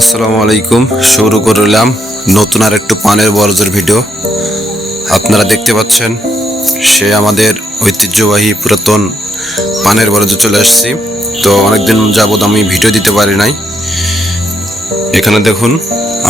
আসসালামু আলাইকুম, শুরু করলাম নতুন আর একটু পানের বরজের ভিডিও। আপনারা দেখতে পাচ্ছেন, সে আমাদের ঐতিহ্যবাহী পুরাতন পানের বরজে চলে আসছি। তো অনেকদিন যাবত আমি ভিডিও দিতে পারি নাই। এখানে দেখুন,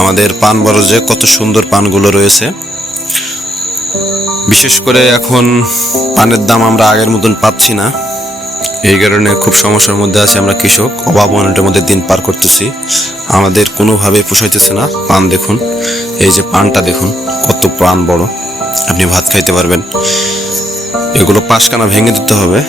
আমাদের পান বরজে কত সুন্দর পানগুলো রয়েছে। বিশেষ করে এখন পানের দাম আমরা আগের মতন পাচ্ছি না। এই কারণে খুব সমস্যার মধ্যে আছি আমরা কৃষক। অভাব অনটের মধ্যে দিন পার করতেছি। আমাদের কোনোভাবে পোষাইতেছে না। পান দেখুন, এই যে পানটা দেখুন, কত প্রাণ বড়। আপনি ভাত খাইতে পারবেন। এগুলো পাশখানা ভেঙে দিতে হবে।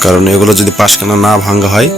কারণ এগুলো যদি পাশখানা না ভাঙা হয়,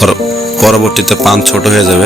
পর- পরবর্তীতে পান ছোট হয়ে যাবে।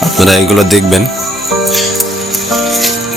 আপনারা এগুলো দেখবেন।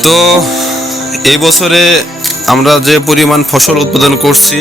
তো এই বছরে আমরা যে পরিমাণ ফসল উৎপাদন করছি,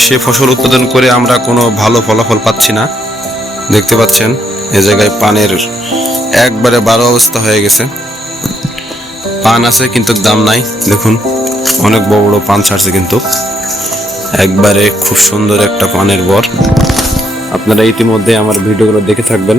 সে ফসল উৎপাদন করে আমরা কোনো ভালো ফলাফল পাচ্ছি না। দেখতে পাচ্ছেন, এ জায়গায় পানের একবারে বারো অবস্থা হয়ে গেছে। পান আছে কিন্তু দাম নাই, দেখুন, অনেক বড় বড় পান ছাড়ছে কিন্তু। একবারে খুব সুন্দর একটা পানের বর। আপনারা ইতিমধ্যে আমার ভিডিওগুলো দেখে থাকবেন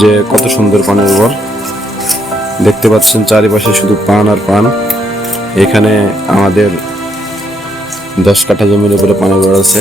যে কত সুন্দর পানের বর। দেখতে পাচ্ছেন, চারিপাশে শুধু পান আর পান। এখানে আমাদের দশ কাঠা জমির উপরে পানের বর আছে।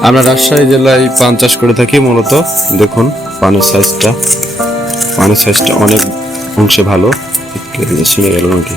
আমরা রাজশাহী জেলায় পান চাষ করে থাকি মূলত। দেখুন, পানের সাইজটা পানের সাইজটা অনেক অংশে ভালো। ছিঁড়ে গেল নাকি?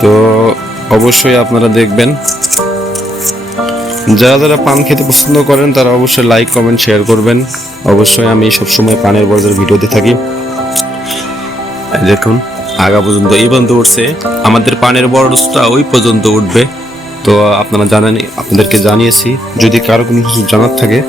তো অবশ্যই আপনারা দেখবেন। যারা যারা পান খেতে পছন্দ করেন, তারা অবশ্যই লাইক কমেন্ট শেয়ার করবেন। অবশ্যই আমি সবসময় পানের বর্জ্যের ভিডিওতে থাকি। দেখুন। আগা পর্যন্ত এই পর্যন্ত উঠছে। আমাদের পানের বরজটা ওই পর্যন্ত উঠবে। তো আপনারা জানেন, আপনাদেরকে জানিয়েছি, যদি কারও কোনো কিছু জানার থাকে,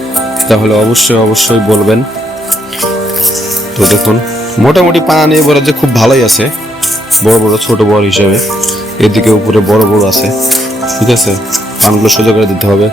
তাহলে অবশ্যই অবশ্যই বলবেন। তো দেখুন, মোটামুটি পান এই যে খুব ভালোই আছে। বড় বড়, ছোট বড় হিসাবে। এদিকে উপরে বড় বড় আছে। ঠিক আছে? পানগুলো সোজা করে দিতে হবে।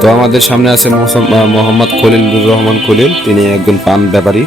তো আমাদের সামনে আছে মোহাম- মোহাম্মদ খলিলুর রহমান খলিল। তিনি একজন পান ব্যাপারী।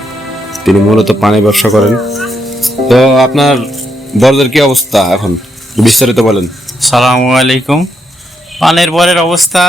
তিনি মূলত পানের ব্যবসা করেন। তো আপনার বড়দের কি অবস্থা এখন? বিস্তারিত বলেন। সালামু আলাইকুম। পানের বরের অবস্থা,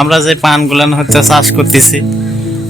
আমরা যে পানগুলান হচ্ছে চাষ করতেছি,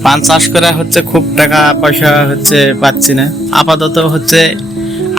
পান চাষ করে হচ্ছে খুব টাকা পয়সা হচ্ছে পাচ্ছি না। আপাতত হচ্ছে,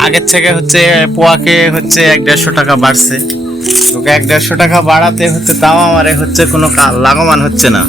আগের থেকে হচ্ছে পোয়াকে হচ্ছে এক দেড়শো টাকা বাড়ছে। তোকে এক দেড়শো টাকা বাড়াতে হচ্ছে, তাও আমারে হচ্ছে কোনো লাগমান হচ্ছে না।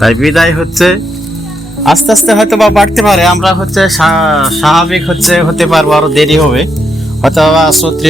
তাই বিদায় হচ্ছে আস্তে আস্তে হয়তো বা বাড়তে পারে। আমরা হচ্ছে স্বাভাবিক হচ্ছে হতে পারব, আরও দেরি হবে। হয়তো বা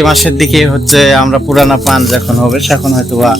মাসের দিকে হচ্ছে আমরা পুরানা পান যখন হবে তখন হয়তো বা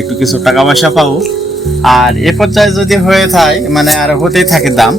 একটু কিছু টাকা পয়সা পাবো। আর এ পর্যায়ে যদি হয়ে থাকে মানে আর হতেই থাকে দাম,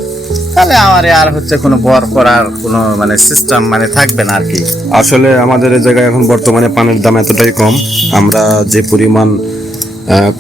তাহলে আমার আর হচ্ছে কোনো বর করার কোনো মানে সিস্টেম মানে থাকবে না আর কি। আসলে আমাদের এই জায়গায় এখন বর্তমানে পানের দাম এতটাই কম। আমরা যে পরিমাণ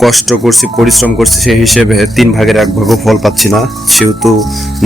কষ্ট করছি, পরিশ্রম করছি, সেই হিসেবে তিন ভাগের এক ভাগও ফল পাচ্ছি না। সেহেতু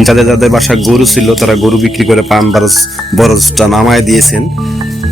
যাদের যাদের বাসা গরু ছিল, তারা গরু বিক্রি করে পান বরজ বরজটা নামায় দিয়েছেন।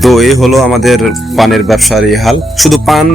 তো এই হলো আমাদের পানের ব্যবসার এই হাল। শুধু পান,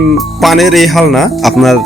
পানের এই হাল না, আপনার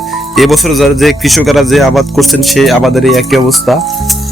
এবছর যারা যে কৃষকেরা যে আবাদ করছেন, সেই আবাদের এই একই অবস্থা।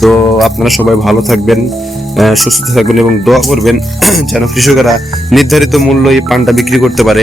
তো আপনারা সবাই ভালো থাকবেন। সুস্থ থাকবেন এবং দোয়া করবেন, যেন কৃষকেরা নির্ধারিত মূল্য এই পানটা বিক্রি করতে পারে।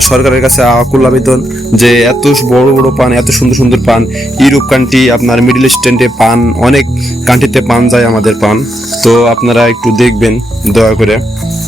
সরকারের কাছে আকুল আবেদন যে এত বড় বড় পান, এত সুন্দর সুন্দর পান, ইউরোপ কান্ট্রি আপনার মিডল ইস্টেন্টে পান, অনেক কান্ট্রিতে পান যায় আমাদের পান। তো আপনারা একটু দেখবেন, দয়া করে।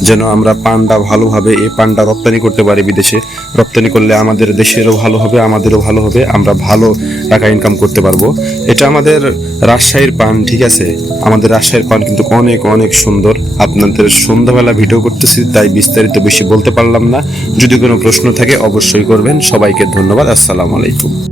যেন আমরা পানটা ভালোভাবে এই পানটা রপ্তানি করতে পারি বিদেশে। রপ্তানি করলে আমাদের দেশেরও ভালো হবে, আমাদেরও ভালো হবে, আমরা ভালো টাকা ইনকাম করতে পারব। এটা আমাদের রাজশাহীর পান, ঠিক আছে? আমাদের রাজশাহীর পান কিন্তু অনেক অনেক সুন্দর। আপনাদের সন্ধ্যাবেলা ভিডিও করতেছি, তাই বিস্তারিত বেশি বলতে পারলাম না। যদি কোনো প্রশ্ন থাকে অবশ্যই করবেন। সবাইকে ধন্যবাদ, আসসালামু আলাইকুম।